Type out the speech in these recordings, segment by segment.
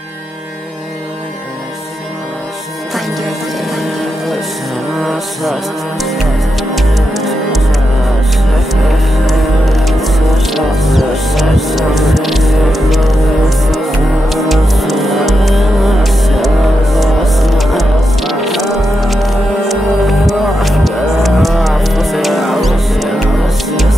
Your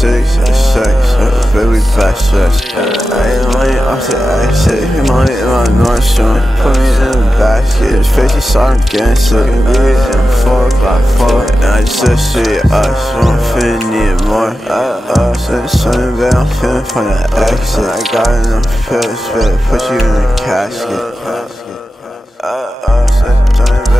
Six, six, very fast, fast. I ain't lying off the exit. Him on it, my North Shore. Put me in the basket. His face is starting gangster. Yeah, four by four. And I just see us. I'm finna need more. Uh, uh, since swimming back, I'm feeling from the exit. I got enough pills, but put you in the casket.